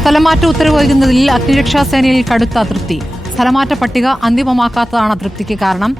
സ്ഥലമാറ്റ ഉത്തരവ് വൈകുന്നതിൽ അഗ്നിരക്ഷാ സേനയിൽ കടുത്ത അതൃപ്തി. സ്ഥലമാറ്റ പട്ടിക അന്തിമമാക്കാത്തതാണ് അതൃപ്തിക്ക് കാരണം.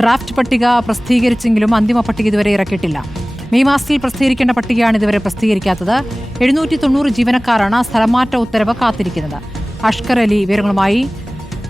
ഡ്രാഫ്റ്റ് പട്ടിക പ്രസിദ്ധീകരിച്ചെങ്കിലും അന്തിമ പട്ടിക ഇതുവരെ ഇറക്കിയിട്ടില്ല. മെയ് മാസത്തിൽ പ്രസിദ്ധീകരിക്കേണ്ട പട്ടികയാണ് ഇതുവരെ പ്രസിദ്ധീകരിക്കാത്തത്. എഴുന്നൂറ്റി തൊണ്ണൂറ് ജീവനക്കാരാണ് സ്ഥലമാറ്റ ഉത്തരവ് കാത്തിരിക്കുന്നത്. അഷ്കർ അലി വിവരങ്ങളുമായി.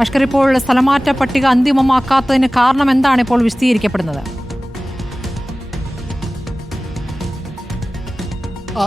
അഷ്കർ ഇപ്പോൾ സ്ഥലമാറ്റ പട്ടിക അന്തിമമാക്കാത്തതിന് കാരണം എന്താണ് ഇപ്പോൾ വിശദീകരിക്കപ്പെടുന്നത്?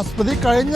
സ്മൃതി കഴിഞ്ഞ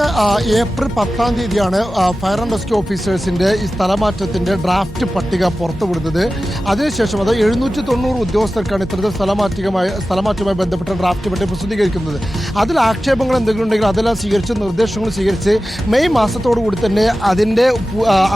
ഏപ്രിൽ പത്താം തീയതിയാണ് ഫയർ ആൻഡ് റെസ്ക്യൂ ഓഫീസേഴ്സിന്റെ ഈ സ്ഥലമാറ്റത്തിന്റെ ഡ്രാഫ്റ്റ് പട്ടിക പുറത്തുവിടുന്നത്. അതിനുശേഷം അത് എഴുന്നൂറ്റി തൊണ്ണൂറ് ഉദ്യോഗസ്ഥർക്കാണ് ഇത്തരത്തിൽ സ്ഥലമാറ്റവുമായി സ്ഥലമാറ്റവുമായി ബന്ധപ്പെട്ട ഡ്രാഫ്റ്റ് പട്ടിക പ്രസിദ്ധീകരിക്കുന്നത്. അതിൽ ആക്ഷേപങ്ങൾ എന്തെങ്കിലും ഉണ്ടെങ്കിൽ അതെല്ലാം സ്വീകരിച്ച് നിർദ്ദേശങ്ങൾ സ്വീകരിച്ച് മെയ് മാസത്തോടു കൂടി തന്നെ അതിന്റെ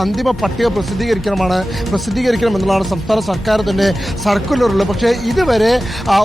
അന്തിമ പട്ടിക പ്രസിദ്ധീകരിക്കണമാണ് പ്രസിദ്ധീകരിക്കണം എന്നുള്ളതാണ് സംസ്ഥാന സർക്കാർ തന്നെ സർക്കുലറുള്ളത് പക്ഷേ ഇതുവരെ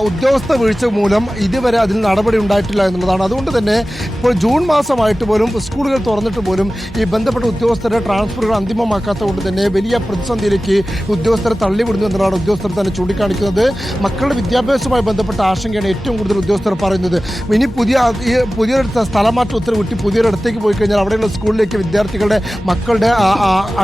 ഉദ്യോഗസ്ഥ വീഴ്ച മൂലം ഇതുവരെ അതിൽ നടപടി ഉണ്ടായിട്ടില്ല എന്നുള്ളതാണ്. അതുകൊണ്ട് തന്നെ ഇപ്പോൾ ജൂൺ മാസമായിട്ട് പോലും സ്കൂളുകൾ തുറന്നിട്ട് പോലും ഈ ബന്ധപ്പെട്ട ഉദ്യോഗസ്ഥരുടെ ട്രാൻസ്ഫറുകൾ അന്തിമമാക്കാത്തത് കൊണ്ട് തന്നെ വലിയ പ്രതിസന്ധിയിലേക്ക് ഉദ്യോഗസ്ഥരെ തള്ളിവിടുന്നു എന്നതാണ് ഉദ്യോഗസ്ഥർ തന്നെ ചൂണ്ടിക്കാണിക്കുന്നത്. മക്കളുടെ വിദ്യാഭ്യാസവുമായി ബന്ധപ്പെട്ട ആശങ്കയാണ് ഏറ്റവും കൂടുതൽ ഉദ്യോഗസ്ഥർ പറയുന്നത്. ഇനി പുതിയ ഈ പുതിയൊരു സ്ഥലമാറ്റ ഉത്തരവ് കിട്ടി പുതിയൊരിടത്തേക്ക് പോയി കഴിഞ്ഞാൽ അവിടെയുള്ള സ്കൂളിലേക്ക് വിദ്യാർത്ഥികളുടെ മക്കളുടെ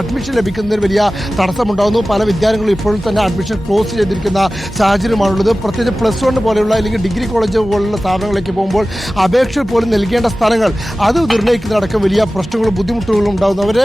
അഡ്മിഷൻ ലഭിക്കുന്നതിന് വലിയ തടസ്സമുണ്ടാകുന്നു. പല വിദ്യാലയങ്ങളും ഇപ്പോഴും തന്നെ അഡ്മിഷൻ ക്ലോസ് ചെയ്തിരിക്കുന്ന സാഹചര്യമാണുള്ളത്. പ്രത്യേകിച്ച് പ്ലസ് വൺ പോലെയുള്ള അല്ലെങ്കിൽ ഡിഗ്രി കോളേജ് പോലുള്ള സ്ഥാപനങ്ങളിലേക്ക് പോകുമ്പോൾ അപേക്ഷ പോലും നൽകേണ്ട സ്ഥലങ്ങൾ അത് നിർണയിക്കുന്നതടക്കം വലിയ പ്രശ്നങ്ങളും ബുദ്ധിമുട്ടുകളും ഉണ്ടാകുന്നു അവരെ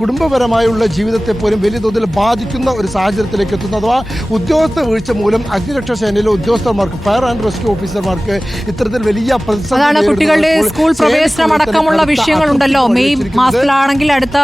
കുടുംബപരമായുള്ള ജീവിതത്തെ പോലും വലിയ തോതിൽ ബാധിക്കുന്ന ഒരു സാഹചര്യത്തിലേക്ക് എത്തുന്നു. അഥവാ ഉദ്യോഗസ്ഥ വീഴ്ച മൂലം അഗ്നിരക്ഷാ സേനയിലെ ഉദ്യോഗസ്ഥർമാർക്ക് ഫയർ ആൻഡ് റെസ്ക്യൂ ഓഫീസർമാർക്ക് ഇത്തരത്തിൽ വലിയ അതാണ് കുട്ടികളുടെ സ്കൂൾ പ്രവേശനം അടക്കമുള്ള വിഷയങ്ങളുണ്ടല്ലോ മെയ് മാസത്തിലാണെങ്കിൽ അടുത്ത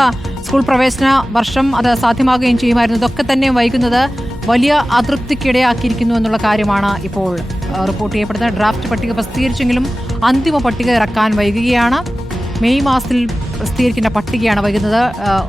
സ്കൂൾ പ്രവേശന വർഷം അത് സാധ്യമാകുകയും ചെയ്യുമായിരുന്നു. ഇതൊക്കെ തന്നെ വൈകുന്നത് വലിയ അതൃപ്തിക്കിടയാക്കിയിരിക്കുന്നു എന്നുള്ള കാര്യമാണ് ഇപ്പോൾ റിപ്പോർട്ട് ചെയ്യപ്പെടുന്നത്. ഡ്രാഫ്റ്റ് പട്ടിക പ്രസിദ്ധീകരിച്ചെങ്കിലും അന്തിമ പട്ടിക ഇറക്കാൻ വൈകുകയാണ്. മെയ് മാസത്തിൽ പ്രസിദ്ധീകരിക്കുന്ന പട്ടികയാണ് വൈകുന്നത്.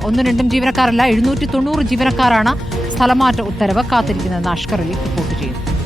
ഒന്നും രണ്ടും ജീവനക്കാരല്ല എഴുന്നൂറ്റി തൊണ്ണൂറ് ജീവനക്കാരാണ് സ്ഥലമാറ്റ ഉത്തരവ് കാത്തിരിക്കുന്നതെന്ന് അഷ്കർ അലി റിപ്പോർട്ട് ചെയ്യുന്നു.